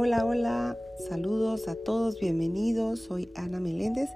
Hola, hola, saludos a todos, bienvenidos. Soy Ana Meléndez.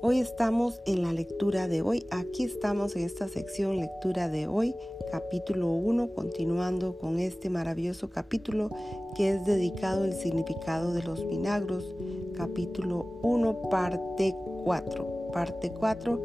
Hoy estamos en la lectura de hoy. Aquí estamos en esta sección lectura de hoy, capítulo 1, continuando con este maravilloso capítulo que es dedicado al significado de los milagros. Capítulo 1, parte 4. Parte 4.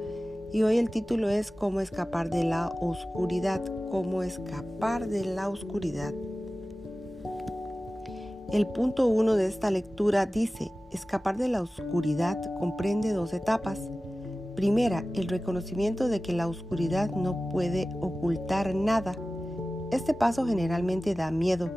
Y hoy el título es Cómo escapar de la oscuridad. Cómo escapar de la oscuridad. El punto 1 de esta lectura dice, escapar de la oscuridad comprende dos etapas. Primera, el reconocimiento de que la oscuridad no puede ocultar nada. Este paso generalmente da miedo.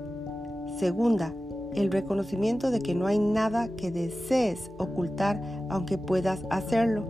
Segunda, el reconocimiento de que no hay nada que desees ocultar aunque puedas hacerlo.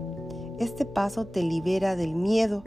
Este paso te libera del miedo.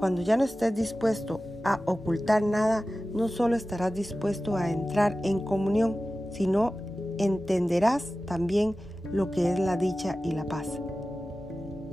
Cuando ya no estés dispuesto a ocultar nada, no solo estarás dispuesto a entrar en comunión, sino entenderás también lo que es la dicha y la paz.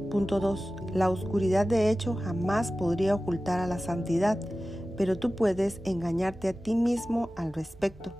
Punto 2. La oscuridad de hecho jamás podría ocultar a la santidad, pero tú puedes engañarte a ti mismo al respecto.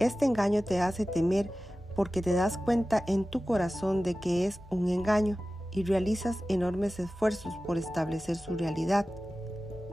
Este engaño te hace temer porque te das cuenta en tu corazón de que es un engaño y realizas enormes esfuerzos por establecer su realidad.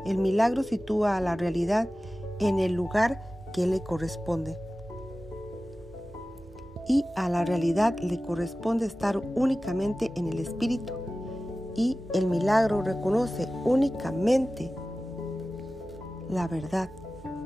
El milagro sitúa a la realidad en el lugar que le corresponde y a la realidad le corresponde estar únicamente en el espíritu y el milagro reconoce únicamente la verdad.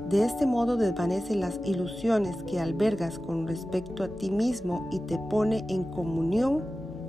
De este modo desvanece las ilusiones que albergas con respecto a ti mismo y te pone en comunión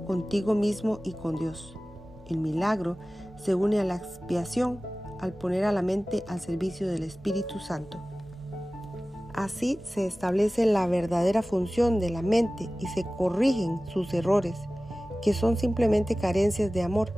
contigo mismo y con Dios. El milagro se une a la expiación al poner a la mente al servicio del Espíritu Santo. Así se establece la verdadera función de la mente y se corrigen sus errores, que son simplemente carencias de amor.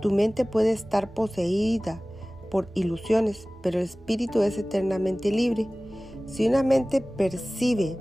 Tu mente puede estar poseída por ilusiones, pero el espíritu es eternamente libre. Si una mente percibe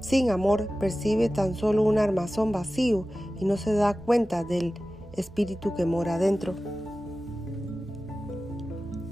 sin amor, percibe tan solo un armazón vacío y no se da cuenta del espíritu que mora dentro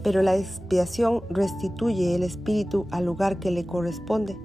pero la expiación restituye el espíritu al lugar que le corresponde.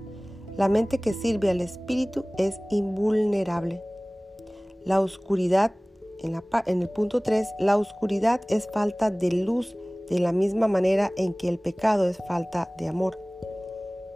La mente que sirve al espíritu es invulnerable. La oscuridad, en, el punto 3, la oscuridad es falta de luz de la misma manera en que el pecado es falta de amor.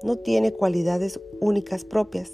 No tiene cualidades únicas propias.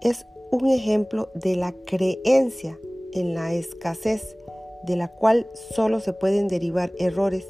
Es un ejemplo de la creencia en la escasez, de la cual solo se pueden derivar errores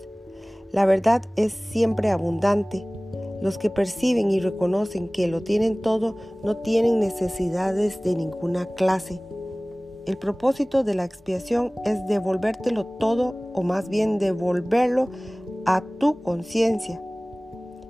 la verdad es siempre abundante. Los que perciben y reconocen que lo tienen todo no tienen necesidades de ninguna clase. El propósito de la expiación es devolvértelo todo o más bien devolverlo a tu conciencia.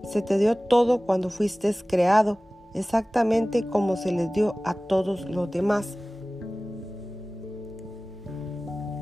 Se te dio todo cuando fuiste creado, exactamente como se les dio a todos los demás.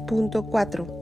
Punto 4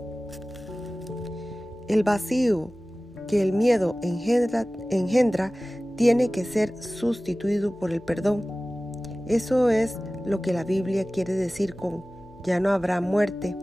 el vacío que el miedo engendra, tiene que ser sustituido por el perdón. Eso es lo que la Biblia quiere decir con ya no habrá muerte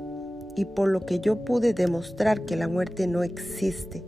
y por lo que yo pude demostrar que la muerte no existe.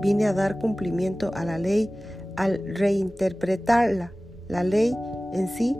Vine a dar cumplimiento a la ley al reinterpretarla. La ley en sí,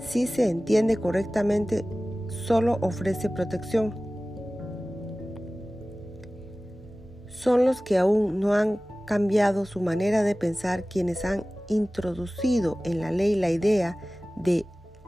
si se entiende correctamente, solo ofrece protección son los que aún no han cambiado su manera de pensar quienes han introducido en la ley la idea de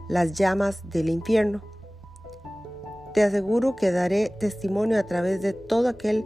las llamas del infierno. Te aseguro que daré testimonio a través de todo aquel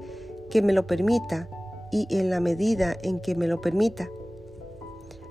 que me lo permita y en la medida en que me lo permita.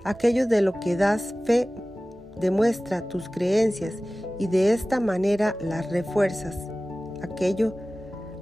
Aquello de lo que das fe demuestra tus creencias y de esta manera las refuerzas. Aquello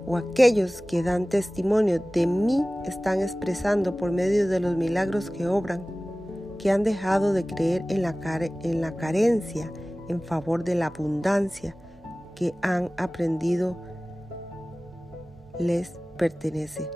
o aquellos que dan testimonio de mí están expresando por medio de los milagros que obran, que han dejado de creer en la, en la carencia en favor de la abundancia que han aprendido les pertenece.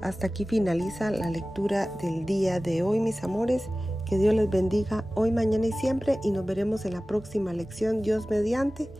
Hasta aquí finaliza la lectura del día de hoy, mis amores. Que Dios les bendiga hoy, mañana y siempre y nos veremos en la próxima lección, Dios mediante.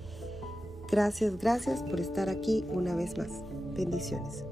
Gracias, gracias por estar aquí una vez más. Bendiciones.